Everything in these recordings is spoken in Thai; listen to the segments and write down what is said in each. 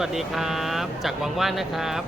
วัสดีครับ จากวังว่านนะครับ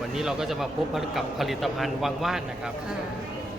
วันนี้เราก็จะมาพบกับผลิตภัณฑ์วังว่านนะครับค่ะ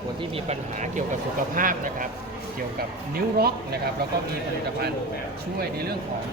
คนที่มีปัญหาเกี่ยวกับสุขภาพนะครับ เกี่ยวกับนิ้วร็อกนะครับแล้วก็มีผลิตภัณฑ์ช่วยในเรื่องของ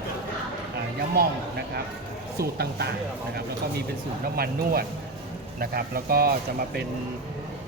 อายาหมองนะครับ สูตรต่างๆนะครับ แล้วก็มีเป็นสูตรน้ำมันนวดนะครับ แล้วก็จะมาเป็น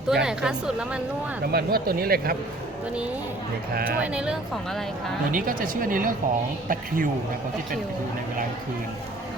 ตัวไหนยาคะสูตรน้ำมันนวดน้ำมันนวดตัวนี้เลยครับตัวนี้นี่ครับช่วยในเรื่องของอะไรคะตัวนี้ก็จะช่วยในเรื่องของตะคริวนะคนที่เป็นตะตะคคริริววในเวลากลางคืน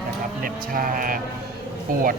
นะครับอ๋อเหน็บชาปวด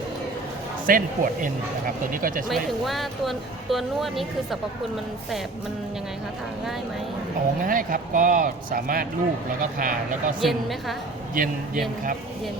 เส้นปวดเอ็นนะครับตัวนี้ก็จะหช่มาวยยถึงว่าตัวตัวนวดนี้คือสรรพคุณมันแสบมันยังไงคะทานง่ายไหมออกง่ายครับก็สามารถลูบแล้วก็ทาแล้วก็ซึเย็นไหมคะเย็นเย็นครับ เย็น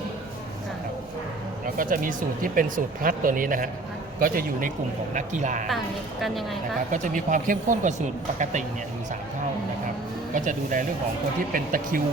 ค่ะครับแล้วก็จะมีสูตรที่เป็นสูตรพลัดตัวนี้นะฮะ ก็จะอยู่ในกลุ่มของนักกีฬาต่างกันยังไงนะคะครับก็จะมีความเข้มข้นกว่าสูตรปกติเนี่ยอยู่สามเท่านะครับ ก็จะดูแลเรื่องของคนที่เป็นตะคริว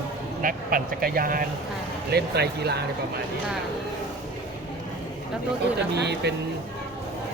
นักปั่นจักรยานค่ะเล่นไตรกีฬาอะไรประมาณนี้ค่ะแล้วตัวก็อื่นจะล่ะมีคะเป็น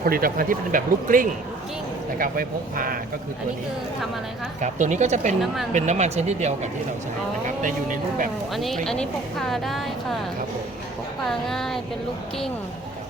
ผลิตภัณฑ์ที่เป็นแบบลูกกลิ้งกิ้งนะครับไว้พกพาก็คืออันตัวนี้นี้คือทำอะไรคะครับตัวนี้ก็จะเป็นเป็นน้ำมันเป็นน้ำมันชนิดเดียวกับที่เราใช้นะครับแต่อยู่ในรูปแบบอ๋ออันนี้ลูกกลิ้งอันนี้พกพาได้ค่ะครับผมพกพาง่ายเป็นลูกกิ้ง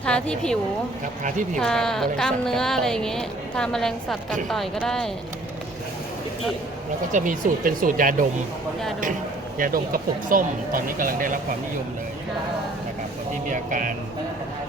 ทาที่ผิวครับทาที่ผิวทาครับแมลงกล้ามสัตว์เนื้อกัดอะไรต่อย่างเงี้ยทาแมลงสัตว์กัดต่อยก็ได้แล้วก็จะมีสูตรเป็นสูตรยาดม ยาดมยาดมกระปุกส้ม ตอนนี้กำลังได้รับความนิยมเลยค่ะนะครับคนที่มีอาการ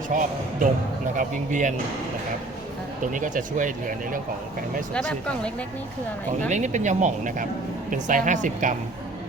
ชอบดมนะครับวิงเวียนนะครับค่ะตัวนี้ก็จะช่วยเหลือในเรื่องของการไม่สูญแล้วแบบชื่นกล่องเล็กๆนี่คืออะไรของคะเล็กๆนี่เป็นยาหม่องนะครับเป็นไซส์ยาหม่อง50 กรัม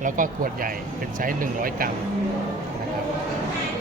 แล้วก็ขวดใหญ่เป็นไซส์100 กรัมนะครับ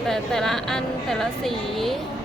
แต่แต่ละอันแต่ละสี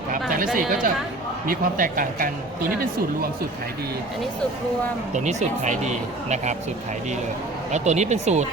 ครับต่างแต่ละสีก็จะนยังไงคมีความแตกต่างกัน ตัวนี้เป็นสูตรรวมสูตรขายดี อันนี้สูตรรวม ตัวนี้สูตรขายดีนะครับสูตรขายดีเลย แล้วตัวนี้เป็นสูตร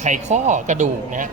ไขข้อกระดูกนะฮะ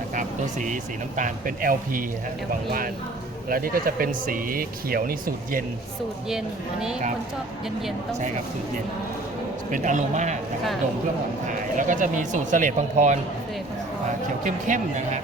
นะครับตัวสีสีน้ำตาลเป็น LP นะฮะ LP บางว่าน แล้วนี่ก็จะเป็นสีเขียวนี่สูตรเย็น สูตรเย็น อันนี้ครับ คนชอบเย็นๆต้อง ใช่ครับสูตรเย็น เป็นอะโรมานะครับค่ะ ดมเพื่อผ่อนคลาย แล้วก็จะมีสูตรเสลดพังพรเสพพอ่าอเขียวเข้มๆนะครับ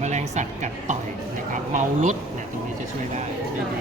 นี่ค่ะแมลงสัตว์กัดต่อยนะครับเมาลุดเนี่ยตรงนี้จะช่วยได้ได้ดี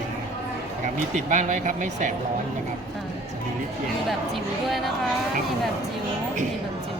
นะครับมีติดบ้านไว้ครับไม่แสบร้อนนะครับค่ะจะมีฤทธิ์เย็น มีแบบจิ๋วด้วยนะคะ ครับมีแบบจิ๋ว มีแบบจิ๋ว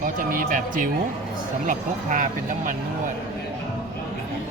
ก็จะมีแบบจิ๋วสำหรับพกพาเป็นน้ำมันนวดนะครับ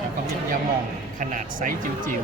แล้วก็มียาหม่องขนาดไซส์จิ๋ว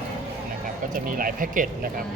ๆนะครับก็จะมีหลายแพ็กเกจนะครับ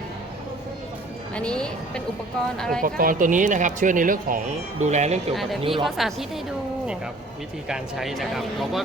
อันนี้เป็นอุปกรณ์อะไรอุคะปกรณ์ตัวนี้นะครับช่วยในเรื่องของดูแลเรื่องเกี่ยวอะกับเดี๋ยวนิ้วพี่ล็อเขากสาธิตให้ดู นี่ครับวิธีการใช้นะครับ ใช้ยังไงเราก็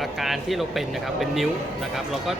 อาการที่เราเป็นนะครับเป็นนิ้วนะครับ เราก็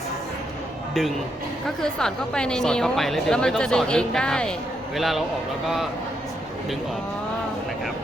ดึง ก็คือสอดเข้าไปในสอดนิ้วเข้าไปแล้วดึงแล้วมันไม่ต้อจะงสดึองดเอลึงกนะคได้รับเวลาเราออกเราก็ดึงออ๋อ อกนะครับ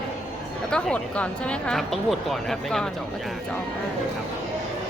แล้วก็หดก่อนใช่ไหมคะครับต้องหดก่อนนะครับหไม่ดก่งั้อนนมันจะออกก็ถึยางกจะออกได้ ครับ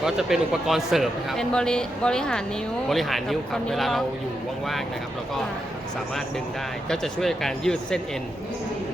ก็จะเป็นอุปกรณ์เสริมนะครับเป็นบริบริหารนิ้ว บริหารนิ้วครับกัเวลาเราล็อกอยู่ว่างๆนะครับเราก็ค่ะสามารถดึงได้ ก็จะช่วยการยืดเส้นเอ็น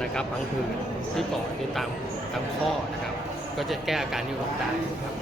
นะครับพังผืดที่เกาะอยู่ตามตามข้อนะครับ ก็จะแก้อาการนิ้วล็อกได้ครับ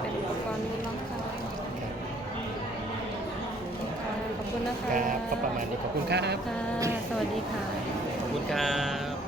เป็นอุปกรณ์นิ้วล็อกค่ะขอบคุณนะคะครับก็ประมาณนี้ขอบคุณครับค่ะสวัสดีค่ะขอบคุณครับ